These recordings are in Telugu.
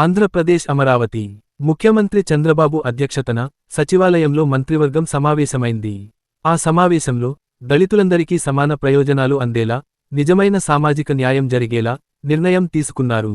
ఆంధ్రప్రదేశ్ అమరావతి. ముఖ్యమంత్రి చంద్రబాబు అధ్యక్షతన సచివాలయంలో మంత్రివర్గం సమావేశమైంది. ఆ సమావేశంలో దళితులందరికీ సమాన ప్రయోజనాలు అందేలా నిజమైన సామాజిక న్యాయం జరిగేలా నిర్ణయం తీసుకున్నారు.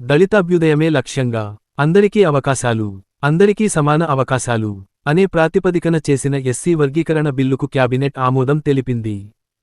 దళితాభ్యుదయమే లక్ష్యంగా అందరికీ అవకాశాలు అందరికీ సమాన అవకాశాలు అనే ప్రాతిపదికన చేసిన ఎస్సీ వర్గీకరణ బిల్లుకు క్యాబినెట్ ఆమోదం తెలిపింది.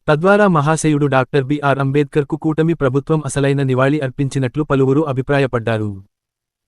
తద్వారా మహాశయుడు డాక్టర్ బిఆర్ అంబేద్కర్కు కూటమి ప్రభుత్వం అసలైన నివాళి అర్పించినట్లు పలువురు అభిప్రాయపడ్డారు.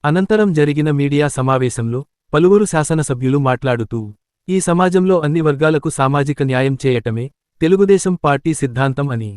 అనంతరం జరిగిన మీడియా సమావేశంలో పలువురు శాసనసభ్యులు మాట్లాడుతూ ఈ సమాజంలో అన్ని వర్గాలకు సామాజిక న్యాయం చేయటమే తెలుగుదేశం పార్టీ సిద్ధాంతం అని.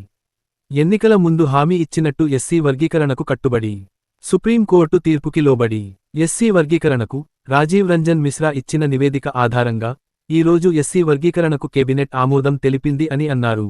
ఎన్నికల ముందు హామీ ఇచ్చినట్టు ఎస్సీ వర్గీకరణకు కట్టుబడి సుప్రీంకోర్టు తీర్పుకి లోబడి ఎస్సీ వర్గీకరణకు రాజీవ్ రంజన్ మిశ్రా ఇచ్చిన నివేదిక ఆధారంగా ఈరోజు ఎస్సీ వర్గీకరణకు కేబినెట్ ఆమోదం తెలిపింది అని అన్నారు.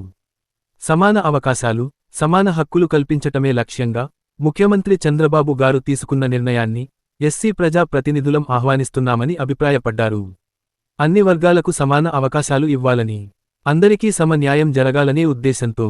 సమాన అవకాశాలు సమాన హక్కులు కల్పించటమే లక్ష్యంగా ముఖ్యమంత్రి చంద్రబాబు గారు తీసుకున్న నిర్ణయాన్ని ఎస్సీ ప్రజా ప్రతినిధులం ఆహ్వానిస్తున్నామని అభిప్రాయపడ్డారు. అన్ని వర్గాలకు సమాన అవకాశాలు ఇవ్వాలని అందరికీ సమ న్యాయం జరగాలనే ఉద్దేశంతో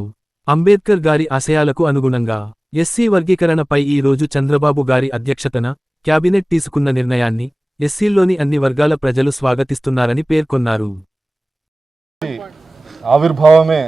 అంబేద్కర్ గారి ఆశయాలకు అనుగుణంగా ఎస్సీ వర్గీకరణపై ఈ రోజు చంద్రబాబు గారి అధ్యక్షతన క్యాబినెట్ తీసుకున్న నిర్ణయాన్ని ఎస్సీల్లోని అన్ని వర్గాల ప్రజలు స్వాగతిస్తున్నారని పేర్కొన్నారు. ఆవిర్భావమే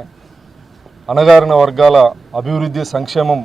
అణగారిన వర్గాల అభివృద్ధి సంక్షేమం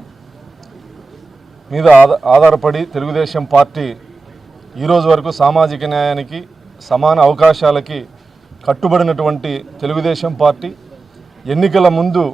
మీద ఆధ ఆధారపడి తెలుగుదేశం పార్టీ ఈరోజు వరకు సామాజిక న్యాయానికి సమాన అవకాశాలకి కట్టుబడినటువంటి తెలుగుదేశం పార్టీ. ఎన్నికల ముందు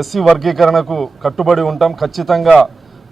ఎస్సీ వర్గీకరణకు కట్టుబడి ఉంటాం. ఖచ్చితంగా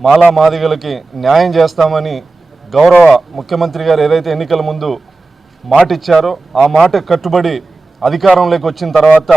మాలా మాదిగలకి న్యాయం చేస్తామని గౌరవ ముఖ్యమంత్రి గారు ఏదైతే ఎన్నికల ముందు మాట ఇచ్చారో ఆ మాట కట్టుబడి అధికారంలోకి వచ్చిన తర్వాత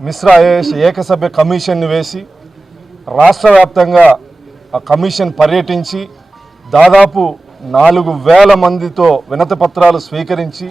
మిశ్రా ఐఏఎస్ ఏకసభ్య కమిషన్ని వేసి రాష్ట్ర వ్యాప్తంగా ఆ కమిషన్ పర్యటించి దాదాపు నాలుగు వేల మందితో వినతి పత్రాలు స్వీకరించి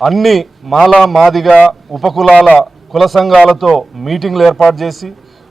అన్ని మాలా మాదిగా ఉపకులాల కుల సంఘాలతో మీటింగ్లు ఏర్పాటు చేసి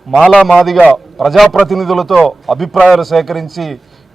మాలా మాదిగా ప్రజాప్రతినిధులతో అభిప్రాయాలు సేకరించి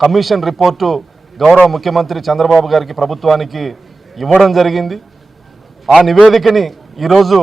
కమిషన్ రిపోర్టు గౌరవ ముఖ్యమంత్రి చంద్రబాబు గారికి ప్రభుత్వానికి ఇవ్వడం జరిగింది. ఆ నివేదికని ఈరోజు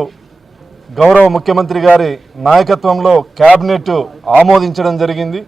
గౌరవ ముఖ్యమంత్రి గారి నాయకత్వంలో క్యాబినెట్ ఆమోదించడం జరిగింది.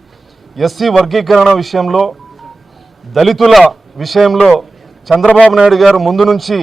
ఎస్సీ వర్గీకరణ విషయంలో దళితుల విషయంలో చంద్రబాబు నాయుడు గారు ముందు నుంచి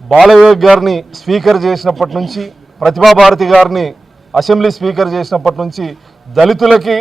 బాలయోగి గారిని స్పీకర్ చేసినప్పటి నుంచి ప్రతిభాభారతి గారిని అసెంబ్లీ స్పీకర్ చేసినప్పటి నుంచి దళితులకి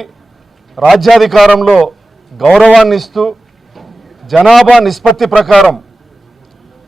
రాజ్యాధికారంలో గౌరవాన్ని ఇస్తూ జనాభా నిష్పత్తి ప్రకారం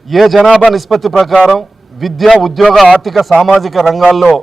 ఏ జనాభా నిష్పత్తి ప్రకారం విద్య ఉద్యోగ ఆర్థిక సామాజిక రంగాల్లో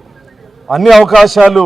అన్ని అవకాశాలు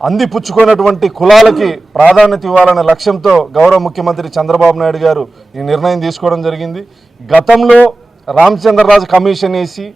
అందిపుచ్చుకున్నటువంటి కులాలకి ప్రాధాన్యత ఇవ్వాలనే లక్ష్యంతో గౌరవ ముఖ్యమంత్రి చంద్రబాబు నాయుడు గారు ఈ నిర్ణయం తీసుకోవడం జరిగింది. గతంలో రామచంద్రరాజు కమిషన్ వేసి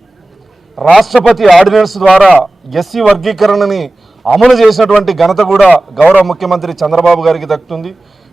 రాష్ట్రపతి ఆర్డినెన్స్ ద్వారా ఎస్సీ వర్గీకరణని అమలు చేసినటువంటి ఘనత కూడా గౌరవ ముఖ్యమంత్రి చంద్రబాబు గారికి దక్కుతుంది.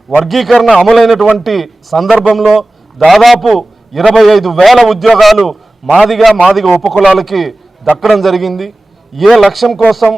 వర్గీకరణ అమలైనటువంటి సందర్భంలో దాదాపు ఇరవై ఐదు వేల ఉద్యోగాలు మాదిగా మాదిగ ఉపకులాలకి దక్కడం జరిగింది. ఏ లక్ష్యం కోసం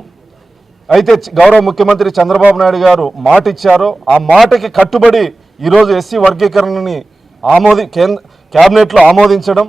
అయితే గౌరవ ముఖ్యమంత్రి చంద్రబాబు నాయుడు గారు మాట ఇచ్చారో ఆ మాటకి కట్టుబడి ఈరోజు ఎస్సీ వర్గీకరణని ఆమోది కేంద్ర క్యాబినెట్లో ఆమోదించడం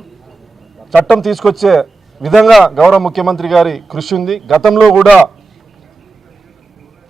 చట్టం తీసుకొచ్చే విధంగా గౌరవ ముఖ్యమంత్రి గారి కృషి ఉంది. గతంలో కూడా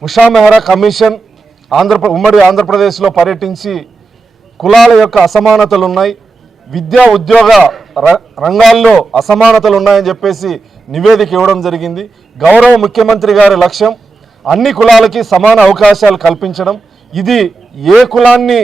ఉషా మెహ్రా కమిషన్ ఆంధ్రప్ర ఉమ్మడి ఆంధ్రప్రదేశ్లో పర్యటించి కులాల యొక్క అసమానతలు ఉన్నాయి విద్యా ఉద్యోగ రంగాల్లో అసమానతలు ఉన్నాయని చెప్పేసి నివేదిక ఇవ్వడం జరిగింది. గౌరవ ముఖ్యమంత్రి గారి లక్ష్యం అన్ని కులాలకి సమాన అవకాశాలు కల్పించడం. ఇది ఏ కులాన్ని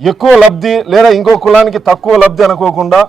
ఎక్కువ లబ్ధి లేదా ఇంకో కులానికి తక్కువ లబ్ధి అనుకోకుండా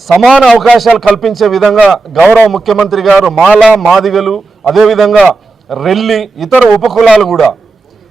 సమాన అవకాశాలు కల్పించే విధంగా గౌరవ ముఖ్యమంత్రి గారు మాల మాదిగలు అదేవిధంగా రెల్లి ఇతర ఉపకులాలు కూడా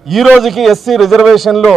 ఈ రోజుకి ఎస్సీ రిజర్వేషన్లో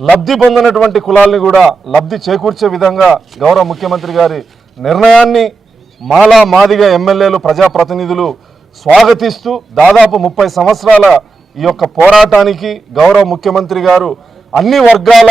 లబ్ధి పొందినటువంటి కులాల్ని కూడా లబ్ధి చేకూర్చే విధంగా గౌరవ ముఖ్యమంత్రి గారి నిర్ణయాన్ని మాలా మాదిగ ఎమ్మెల్యేలు ప్రజాప్రతినిధులు స్వాగతిస్తూ దాదాపు ముప్పై సంవత్సరాల ఈ యొక్క పోరాటానికి గౌరవ ముఖ్యమంత్రి గారు అన్ని వర్గాల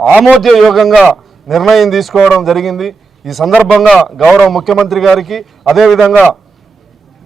ఆమోదయోగంగా నిర్ణయం తీసుకోవడం జరిగింది. ఈ సందర్భంగా గౌరవ ముఖ్యమంత్రి గారికి అదేవిధంగా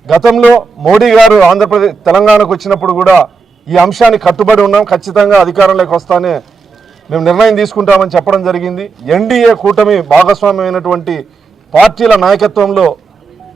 గతంలో మోడీ గారు ఆంధ్రప్రదేశ్ తెలంగాణకు వచ్చినప్పుడు కూడా ఈ అంశాన్ని కట్టుబడి ఉన్నాం. ఖచ్చితంగా అధికారంలోకి వస్తానే మేము నిర్ణయం తీసుకుంటామని చెప్పడం జరిగింది. ఎన్డీఏ కూటమి భాగస్వామ్యమైనటువంటి పార్టీల నాయకత్వంలో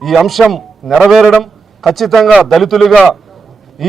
ఈ అంశం నెరవేరడం ఖచ్చితంగా దళితులుగా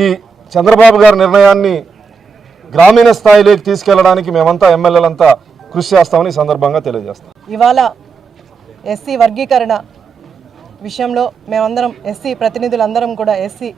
ఈ చంద్రబాబు గారి నిర్ణయాన్ని గ్రామీణ స్థాయిలోకి తీసుకెళ్ళడానికి మేమంతా ఎమ్మెల్యేలంతా కృషి చేస్తామని సందర్భంగా తెలియజేస్తాం. ఇవాళ ఎస్సీ వర్గీకరణ విషయంలో మేమందరం ఎస్సీ ప్రతినిధులందరం కూడా ఎస్సీ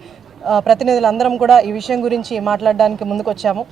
ప్రతినిధులందరం కూడా ఈ విషయం గురించి మాట్లాడడానికి ముందుకొచ్చాము.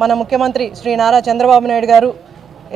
మన ముఖ్యమంత్రి శ్రీ నారా చంద్రబాబు నాయుడు గారు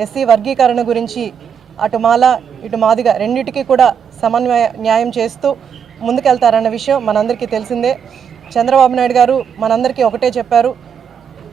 ఎస్సీ వర్గీకరణ గురించి అటు మాల ఇటు మాదిగా రెండింటికి కూడా సమన్వయ న్యాయం చేస్తూ ముందుకెళ్తారన్న విషయం మనందరికీ తెలిసిందే. చంద్రబాబు నాయుడు గారు మనందరికీ ఒకటే చెప్పారు.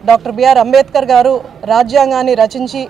డాక్టర్ బిఆర్ అంబేద్కర్ గారు రాజ్యాంగాన్ని రచించి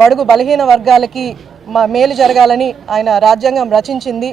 బడుగు బలహీన వర్గాలకి మా మేలు జరగాలని ఆయన రాజ్యాంగం రచించింది.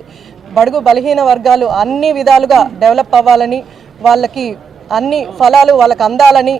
బడుగు బలహీన వర్గాలు అన్ని విధాలుగా డెవలప్ అవ్వాలని వాళ్ళకి అన్ని ఫలాలు వాళ్ళకి అందాలని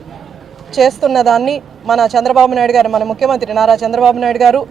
చేస్తున్న దాన్ని మన చంద్రబాబు నాయుడు గారు మన ముఖ్యమంత్రి నారా చంద్రబాబు నాయుడు గారు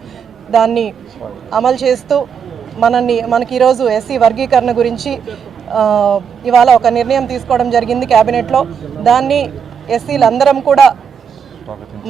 దాన్ని అమలు చేస్తూ మనల్ని మనకి ఈరోజు ఎస్సీ వర్గీకరణ గురించి ఇవాళ ఒక నిర్ణయం తీసుకోవడం జరిగింది క్యాబినెట్లో. దాన్ని ఎస్సీలు అందరం కూడా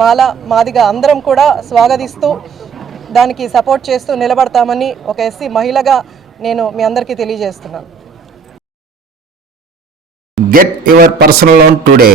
మాల మాదిగా అందరం కూడా స్వాగతిస్తూ దానికి సపోర్ట్ చేస్తూ నిలబడతామని ఒక ఎస్సీ మహిళగా నేను మీ అందరికీ తెలియజేస్తున్నాను. Get your personal loan today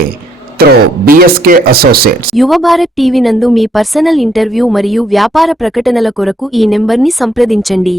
through BSK Associates. యువ భారత్ టీవీ నందు మీ పర్సనల్ ఇంటర్వ్యూ మరియు వ్యాపార ప్రకటనల కొరకు ఈ నెంబర్ని సంప్రదించండి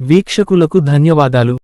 వీక్షకులకు ధన్యవాదాలు